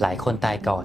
หลายคนตายก่อน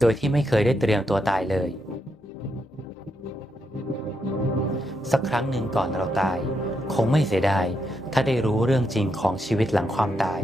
โดยที่ไม่เคยได้เตรียมตัวตายเลย สักครั้งหนึ่งก่อนเราตาย คงไม่เสียดายถ้าได้รู้เรื่องจริงของชีวิตหลังความตาย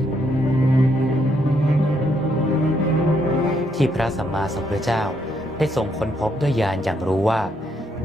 ที่พระสัมมาสัมพุทธเจ้าได้ทรงค้นพบด้วยญาณอย่างรู้ว่า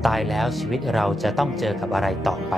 ตายแล้วชีวิตเราจะต้องเจอกับอะไรต่อไป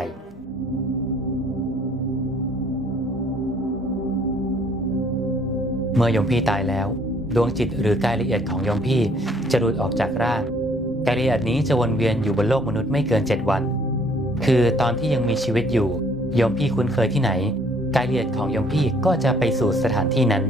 เมื่อยมพี่ตายแล้ว ดวงจิตหรือกายละเอียดของยมพี่จะหลุดออกจากร่าง กายละเอียดนี้จะวนเวียนอยู่บนโลกมนุษย์ไม่เกิน 7 วัน คือตอนที่ยังมีชีวิตอยู่ยมพี่คุ้นเคยที่ไหน กายละเอียดของยมพี่ก็จะไปสู่สถานที่นั้น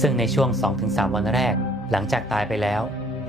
ซึ่งในช่วง 2-3 วันแรก หลังจากตายไปแล้ว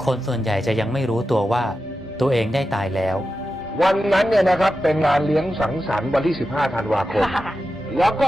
คนส่วนใหญ่จะยังไม่รู้ตัวว่า ตัวเองได้ตายแล้ว วันนั้นเนี่ยนะครับเป็นงานเลี้ยงสังสรรค์วันที่ 15 ธันวาคมค่ะแล้วก็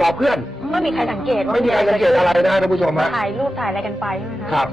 รอเพื่อน ไม่มีใครสังเกตว่าไม่มีใครสังเกตอะไรนะท่านผู้ชมฮะถ่ายรูปถ่ายอะไรกันไปใช่ไหมคะครับ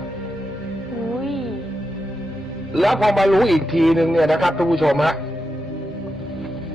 อุ้ยแล้วพอมารู้อีกทีหนึ่งเนี่ยนะครับท่านผู้ชมฮะ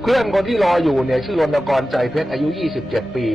เพื่อนคนที่รออยู่เนี่ย ชื่อรณกรใจเพชรอายุ 27 ปี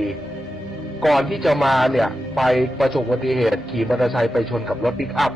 ก่อนที่จะมาเนี่ย ไปประสบอุบัติเหตุขี่มอเตอร์ไซค์ไปชนกับรถปิกอัพ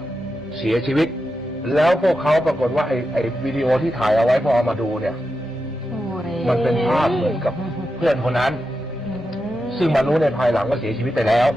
เสียชีวิต แล้วพวกเขาปรากฏว่าไอ้ไอ้วิดีโอที่ถ่ายเอาไว้พอเอามาดูเนี่ยโอ้ยมันเป็นภาพเหมือนกับเพื่อนคนนั้น ซึ่งมารู้ในภายหลังว่าเสียชีวิตไปแล้ว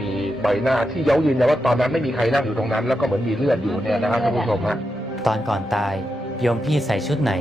มีใบหน้าที่เย้ายืนยันว่าตอนนั้นไม่มีใครนั่งอยู่ตรงนั้น แล้วก็เหมือนมีเลือดอยู่เนี่ยนะครับท่านผู้ชมฮะตอนก่อนตายโยมพี่ใส่ชุดไหน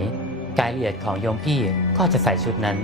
กายละเอียดของโยมพี่ก็จะใส่ชุดนั้น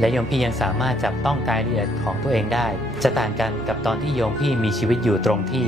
และโยมพี่ยังสามารถจับต้องกายละเอียดของตัวเองได้ จะต่างกันกับตอนที่โยมพี่มีชีวิตอยู่ตรงที่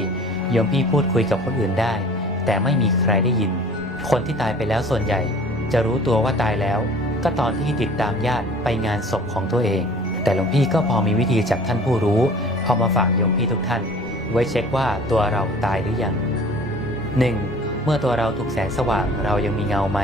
โยมพี่พูดคุยกับคนอื่นได้ แต่ไม่มีใครได้ยิน คนที่ตายไปแล้วส่วนใหญ่ จะรู้ตัวว่าตายแล้ว ก็ตอนที่ติดตามญาติไปงานศพของตัวเอง แต่หลวงพี่ก็พอมีวิธีจากท่านผู้รู้พอมาฝากโยมพี่ทุกท่าน ไว้เช็คว่าตัวเราตายหรือยัง 1. เมื่อตัวเราถูกแสงสว่างเรายังมีเงาไหม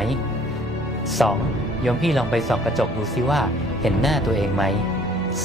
2. โยมพี่ลองไปส่องกระจกดูซิว่าเห็นหน้าตัวเองไหม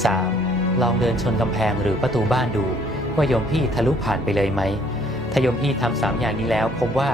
3. ลองเดินชนกำแพงหรือประตูบ้านดู ว่าโยมพี่ทะลุผ่านไปเลยไหม ถ้าโยมพี่ทำสามอย่างนี้แล้ว พบว่า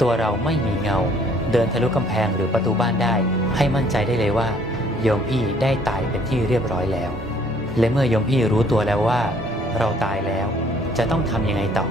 ตัวเราไม่มีเงา เดินทะลุกำแพงหรือประตูบ้านได้ ให้มั่นใจได้เลยว่า โยมพี่ได้ตายเป็นที่เรียบร้อยแล้ว และเมื่อโยมพี่รู้ตัวแล้วว่า เราตายแล้วจะต้องทำยังไงต่อ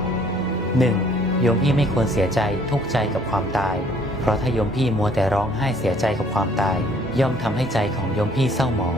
1. โยมพี่ไม่ควรเสียใจทุกข์ใจกับความตาย เพราะถ้าโยมพี่มัวแต่ร้องไห้เสียใจกับความตาย ย่อมทำให้ใจของโยมพี่เศร้าหมอง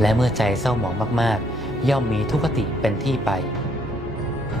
และเมื่อใจเศร้าหมองมากๆ ย่อมมีทุกขติเป็นที่ไป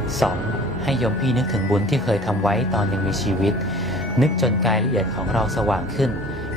2. ให้โยมพี่นึกถึงบุญที่เคยทำไว้ตอนยังมีชีวิต นึกจนกายละเอียดของเราสว่างขึ้น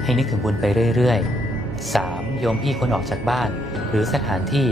ให้นึกถึงบุญไปเรื่อยๆ 3. โยมพี่ควรออกจากบ้าน หรือสถานที่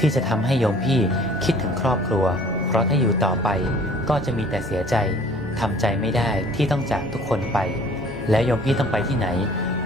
ที่จะทำให้โยมพี่คิดถึงครอบครัว เพราะถ้าอยู่ต่อไปก็จะมีแต่เสียใจทำใจไม่ได้ที่ต้องจากทุกคนไป และโยมพี่ต้องไปที่ไหน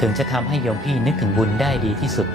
ถึงจะทำให้โยมพี่นึกถึงบุญได้ดีที่สุด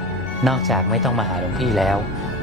นอกจากไม่ต้องมาหาหลวงพี่แล้ว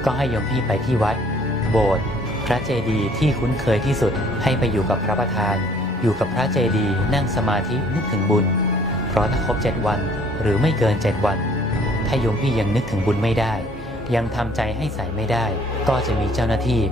ก็ให้โยมพี่ไปที่วัด โบสถ์พระเจดีย์ที่คุ้นเคยที่สุด ให้ไปอยู่กับพระประธาน อยู่กับพระเจดีย์นั่งสมาธินึกถึงบุญ เพราะถ้าครบเจ็ดวันหรือไม่เกินเจ็ดวัน ถ้าโยมพี่ยังนึกถึงบุญไม่ได้ ยังทำใจให้ใส่ไม่ได้ ก็จะมีเจ้าหน้าที่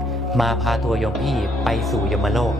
มาพาตัวโยมพี่ไปสู่ยมโลก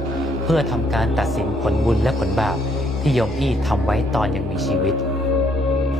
เพื่อทำการตัดสินผลบุญและผลบาปที่โยมพี่ทำไว้ตอนยังมีชีวิต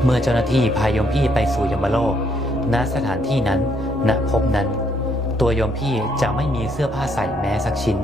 เมื่อเจ้าหน้าที่พาโยมพี่ไปสู่ยมโลก ณสถานที่นั้น ณภพนั้น ตัวโยมพี่จะไม่มีเสื้อผ้าใส่แม้สักชิ้น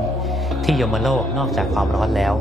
ที่ยมโลกนอกจากความร้อนแล้ว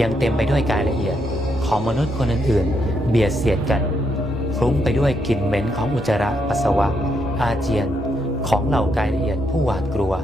ยังเต็มไปด้วยกายละเอียด ของมนุษย์คนอื่นๆเบียดเสียดกัน ลุ้งไปด้วยกลิ่นเหม็นของอุจจาระปัสสาวะ อาเจียนของเหล่ากายละเอียดผู้หวาดกลัว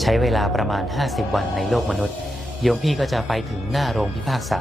ใช้เวลาประมาณ 50 วันในโลกมนุษย์ โยมพี่ก็จะไปถึงหน้าโรงพิพากษา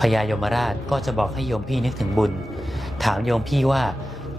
พญายมราชก็จะบอกให้โยมพี่นึกถึงบุญ ถามโยมพี่ว่า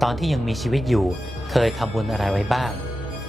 ตอนที่ยังมีชีวิตอยู่ เคยทำบุญอะไรไว้บ้าง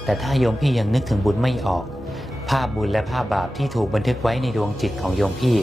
แต่ถ้าโยมพี่ยังนึกถึงบุญไม่ออก ภาพบุญและภาพบาปที่ถูกบันทึกไว้ในดวงจิตของโยมพี่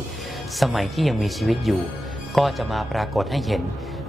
สมัยที่ยังมีชีวิตอยู่ ก็จะมาปรากฏให้เห็น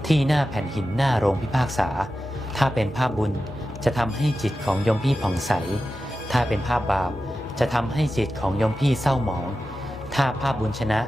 ที่หน้าแผ่นหินหน้าโรงพิพากษา ถ้าเป็นภาพบุญจะทำให้จิตของยมพี่ผ่องใส ถ้าเป็นภาพบาปจะทำให้จิตของยมพี่เศร้าหมอง ถ้าภาพบุญชนะ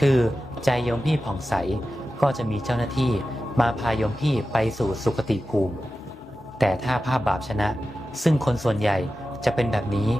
คือใจยมพี่ผ่องใสก็จะมีเจ้าหน้าที่มาพายมพี่ไปสู่สุคติภูมิ แต่ถ้าภาพบาปชนะ ซึ่งคนส่วนใหญ่จะเป็นแบบนี้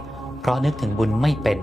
เพราะนึกถึงบุญไม่เป็น